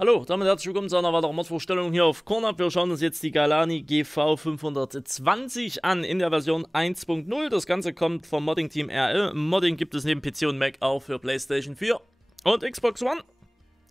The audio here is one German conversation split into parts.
Hallo, damit herzlich willkommen zu einer weiteren Mod-Vorstellung hier auf Cornab. Wir schauen uns jetzt die Galani GV 520 an in der Version 1.0. Das Ganze kommt vom Modding-Team RL. Modding gibt es neben PC und Mac auch für PlayStation 4 und Xbox One.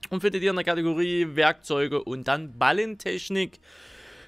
Und findet ihr in der Kategorie Werkzeuge und dann Ballentechnik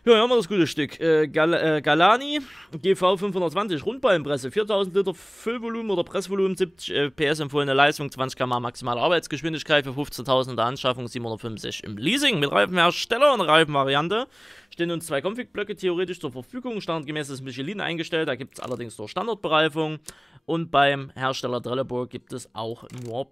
ja, hier haben wir das gute Stück. Äh, Gal äh, Galani, GV 520, Rundballenpresse, 4000 Liter Füllvolumen oder Pressvolumen, 70 äh, PS empfohlene Leistung, 20 km maximale Arbeitsgeschwindigkeit für 15.000 in der Anschaffung, 750 im Leasing mit Reifenhersteller und Reifenvariante. Stehen uns zwei Config-Blöcke theoretisch zur Verfügung, standardgemäß ist Michelin eingestellt, da gibt es allerdings nur Standardbereifung. Und beim Hersteller Trelleborg gibt es auch nur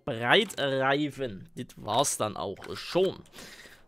Breitreifen. Das war's dann auch schon.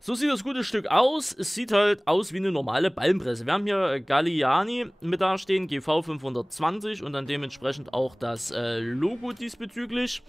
So sieht das gute Stück aus. Es sieht halt aus wie eine normale Ballenpresse. Wir haben hier Galliani mit dastehen, GV 520 und dann dementsprechend auch das äh, Logo diesbezüglich.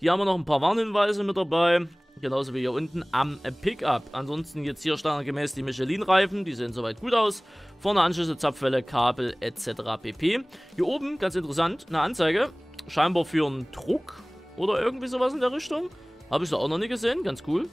Hier haben wir noch ein paar Warnhinweise mit dabei, genauso wie hier unten am Pickup. Ansonsten jetzt hier standardgemäß die Michelin-Reifen, die sehen soweit gut aus. Vorne Anschlüsse, Zapfwelle, Kabel etc. pp. Hier oben, ganz interessant, eine Anzeige, scheinbar für einen Druck oder irgendwie sowas in der Richtung. Habe ich da auch noch nie gesehen, ganz cool.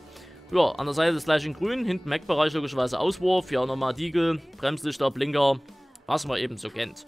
Ja, an der Seite ist gleich in grün, hinten Mac-Bereich logischerweise Auswurf, ja nochmal Diegel, Bremslichter, Blinker, was man eben so kennt.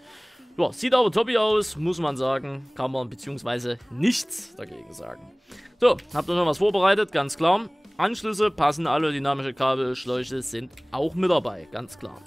Ja, sieht aber toppy aus, muss man sagen, kann man beziehungsweise nichts dagegen sagen. So, habt ihr noch was vorbereitet, ganz klar. Anschlüsse passen alle, dynamische Kabelschläuche sind auch mit dabei, ganz klar.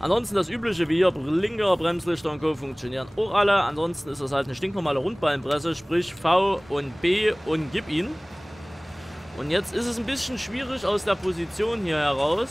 Ansonsten das übliche wie hier, Blinker, Bremslichter und Co. funktionieren auch alle. Ansonsten ist das halt eine stinknormale Rundballenpresse, sprich V und B und gib ihn. Und jetzt ist es ein bisschen schwierig aus der Position hier heraus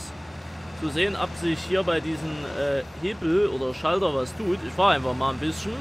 zu sehen, ob sich hier bei diesem äh, Hebel oder Schalter was tut. Ich fahre einfach mal ein bisschen.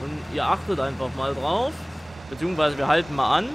Und ihr achtet einfach mal drauf. Beziehungsweise wir halten mal an.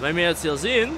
Wenn wir jetzt hier sehen,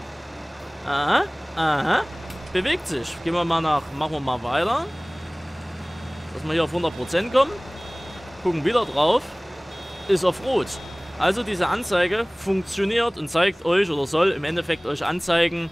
aha, aha, bewegt sich. Gehen wir mal nach, machen wir mal weiter. Dass wir hier auf 100% kommen. Gucken wieder drauf. Ist auf Rot. Also diese Anzeige funktioniert und zeigt euch oder soll im Endeffekt euch anzeigen,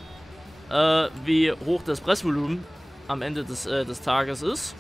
äh, wie hoch das Pressvolumen am Ende des, äh, des Tages ist.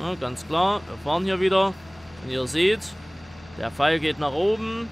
Ja, ganz klar, wir fahren hier wieder. Und ihr seht, der Pfeil geht nach oben.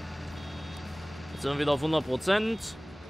Jetzt sind wir wieder auf 100%.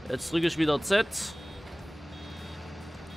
Jetzt drücke ich wieder Z.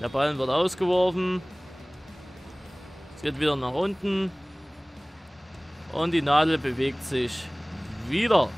Der Ballen wird ausgeworfen. Es geht wieder nach unten. Und die Nadel bewegt sich wieder.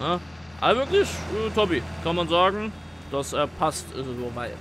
Ja, aber wirklich, äh, Tobi, kann man sagen. Das äh, passt äh, soweit.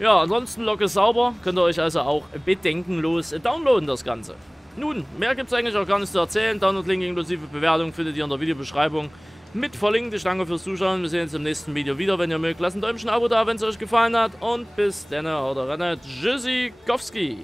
Ja, ansonsten Log ist sauber. Könnt ihr euch also auch bedenkenlos äh, downloaden, das Ganze. Nun, mehr gibt es eigentlich auch gar nicht zu erzählen. Download-Link inklusive Bewertung findet ihr in der Videobeschreibung mit verlinkt. Ich danke fürs Zuschauen. Wir sehen uns im nächsten Video wieder. Wenn ihr mögt, lasst ein Däumchen Abo da, wenn es euch gefallen hat. Und bis dann, haut rein. Tschüssikowski.